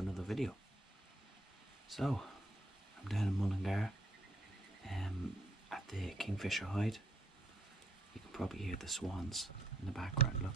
another video. So, I'm down in Mullingar um, at the Kingfisher Hide. You can probably hear the swans in the background, look.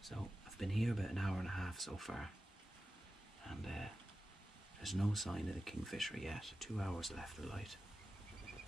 So, I've been here about an hour and a half so far, and uh, there's no sign of the Kingfisher yet. Two hours left of light.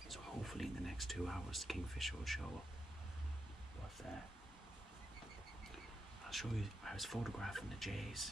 So, hopefully, in the next two hours, the Kingfisher will show up. But, uh, show you. I was photographing the jays.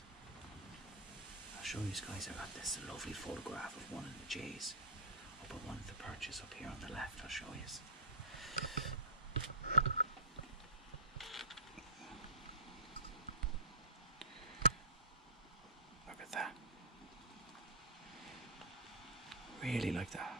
I'll show you guys. I got this lovely photograph of one of the jays up at one of the perches up here on the left. I'll show you. Look at that. Really like that.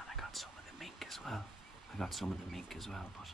And I got some of the mink as well. I got some of the mink as well, but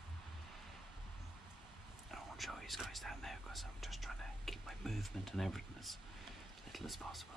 I won't show you guys that now because I'm just trying to keep my movement and everything as little as possible.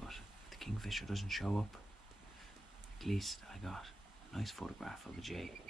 But if the kingfisher doesn't show up, at least I got a nice photograph of a jay.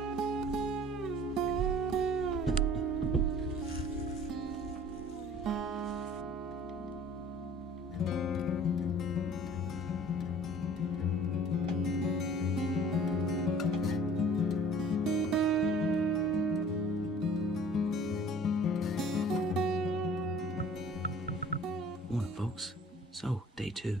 Day two.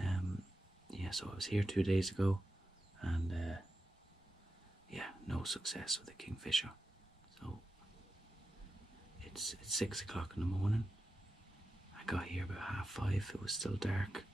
Um, yeah, so I was here two days ago, and uh, yeah, no success with the kingfisher. So it's it's six o'clock in the morning. I got here about half five. It was still dark.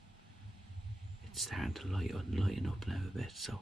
It's starting to light lighten up now a bit. So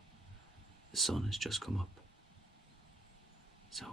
the sun has just come up. So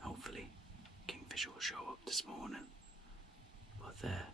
hopefully, kingfisher will show up this morning. But uh,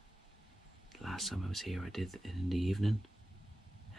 last time I was here, I did it in the evening.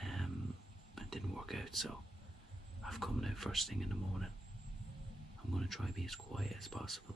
Um, it didn't work out, so I've come now first thing in the morning. I'm going to try to be as quiet as possible.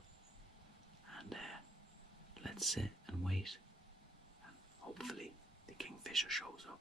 And uh, let's sit and wait. And hopefully, the kingfisher shows up.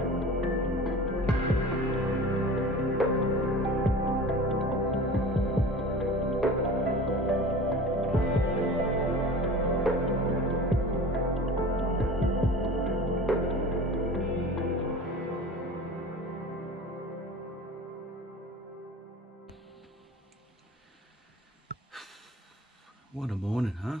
What a morning, huh?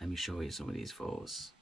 Let me show you some of these photos.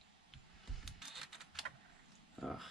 Ah,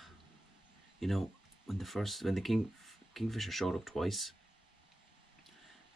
you know, when the first, when the king, kingfisher showed up twice,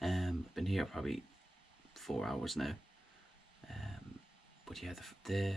um, I've been here probably four hours now. Um, but yeah, the, the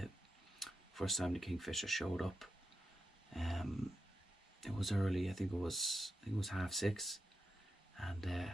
first time the kingfisher showed up, um, it was early. I think it was, I think it was half six, and uh,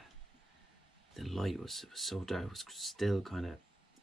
light was, was so dark. It was still kind of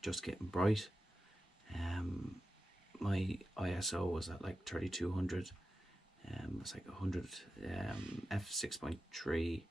just getting bright. Um, my ISO was at like 3200. Um, it was like 100 um, f6.3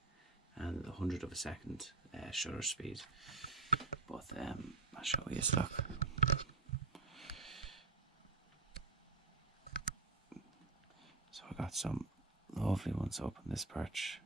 and 100 of a second uh, shutter speed. But um, I'll show you stuff. So I got some lovely ones up in this perch.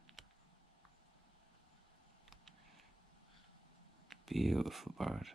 Beautiful bird.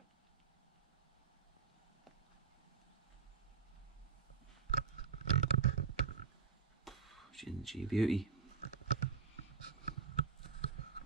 Gingy beauty.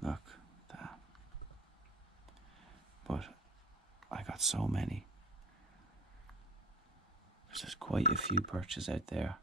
Look that. But I got so many. There's quite a few perches out there.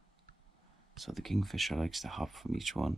So the kingfisher likes to hop from each one.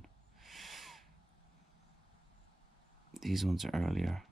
These ones are earlier.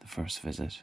The first visit.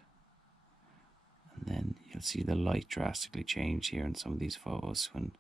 And then you'll see the light drastically change here in some of these photos when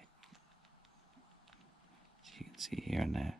it, you can see here now.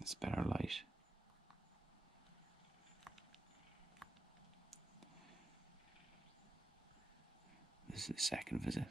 It's better light. This is the second visit.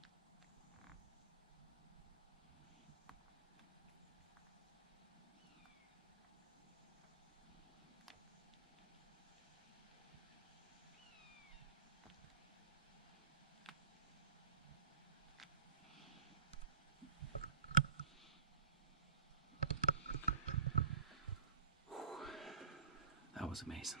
Was amazing.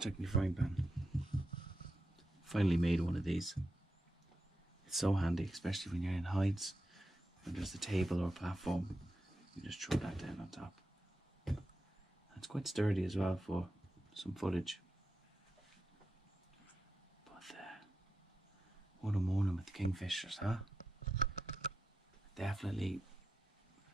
Check my frying pan. Finally made one of these. It's so handy, especially when you're in hides. and there's a table or a platform, you just throw that down on top. It's quite sturdy as well for some footage. But uh, what a morning with the kingfishers, huh? Definitely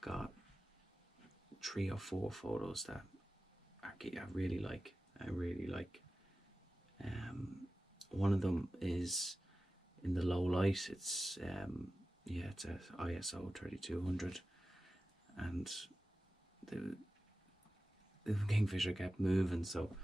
got three or four photos that I, really like. I really like. Um, one of them is in the low light. It's um, yeah, it's a ISO thirty two hundred, and the the kingfisher kept moving. So,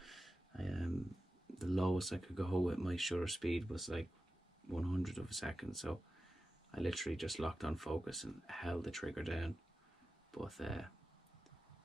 I um, the lowest I could go with my shutter speed was like one hundred of a second. So, I literally just locked on focus and held the trigger down. But uh,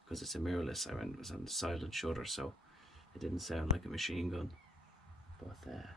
because it's a mirrorless, I went was on the silent shutter, so it didn't sound like a machine gun. But uh,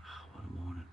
oh, what a morning!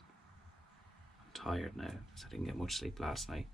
I'm tired now because I didn't get much sleep last night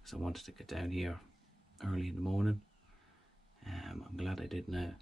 because I wanted to get down here early in the morning. Um, I'm glad I did now.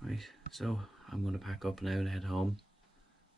Right, so I'm going to pack up now and head home.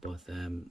But um,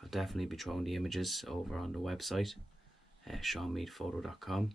I'll definitely be throwing the images over on the website, uh, SeanMeadePhoto.com.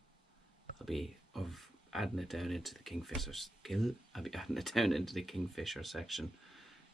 I'll be of adding it down into the Kingfisher skill. I'll be adding it down into the Kingfisher section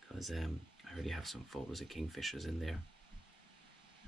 because um, I already have some photos of kingfishers in there,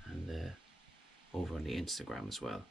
and uh, over on the Instagram as well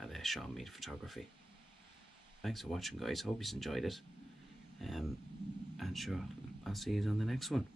at uh, Sean Meade Photography. Thanks for watching, guys. Hope you've enjoyed it. Um, and sure, I'll see you on the next one.